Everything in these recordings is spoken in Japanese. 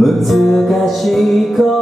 難しいこと。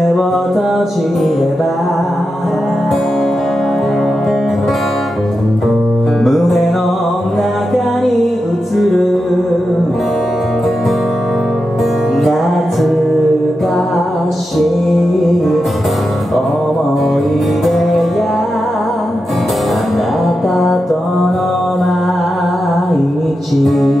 you.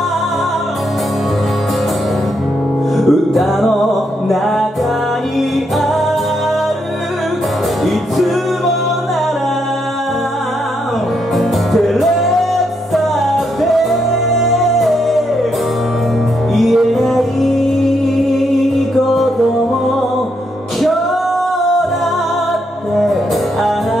I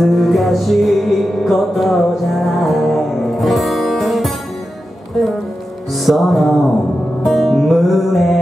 ずかしいことじゃない。その胸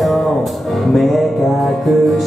の目隠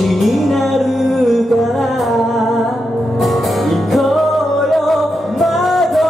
気になるから行こうよ窓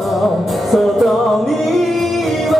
の外には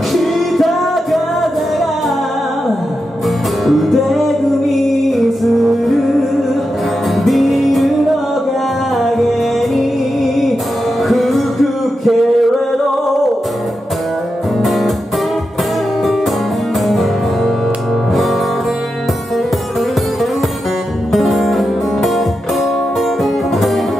北風が腕組み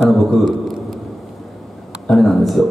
あの僕あれなんですよ。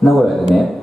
名古屋でね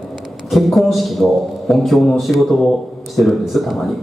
結婚式の音響の仕事をしてるんですたまに。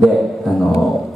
であの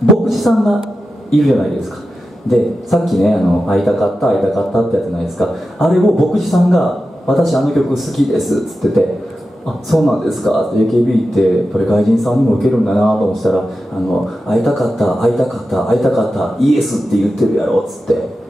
牧師さんがいるじゃないですか。でさっきねあの「会いたかった会いたかった」ってやつじゃないですか。あれを牧師さんが「私あの曲好きです」っつってて「あそうなんですか」AKB ってやっぱり外人さんにも受けるんだなと思ったら「あの会いたかった会いたかった会いたかったイエスって言ってるやろ」っつって。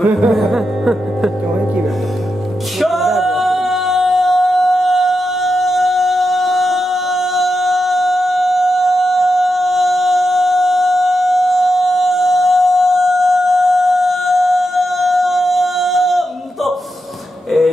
え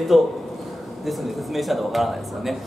っ、ー、とですね説明したいとわからないですよね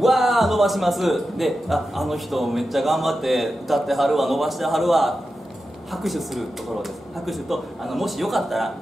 わー伸ばしますでああの人めっちゃ頑張って歌ってはるわ伸ばしてはるわ拍手するところです拍手とあのもしよかったら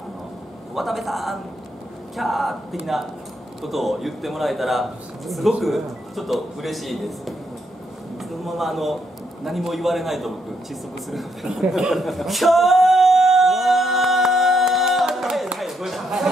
渡部さんキャー的なことを言ってもらえたらすごくちょっと嬉しいですそのままあの何も言われないと僕窒息するのでキャー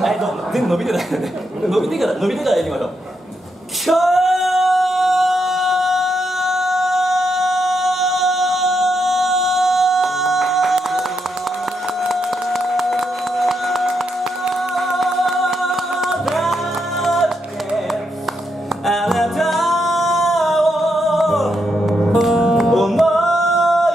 はいどうぞ全然伸びてないので伸びてから伸びてからいきましょうキャー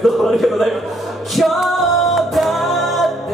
今日どってありがとうございます今日だって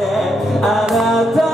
あなた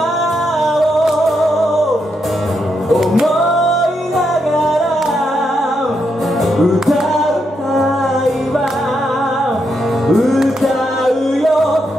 歌うよ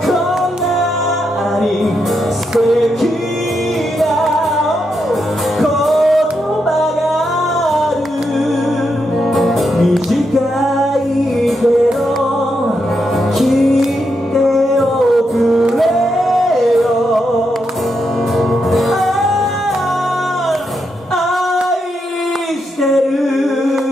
こんなに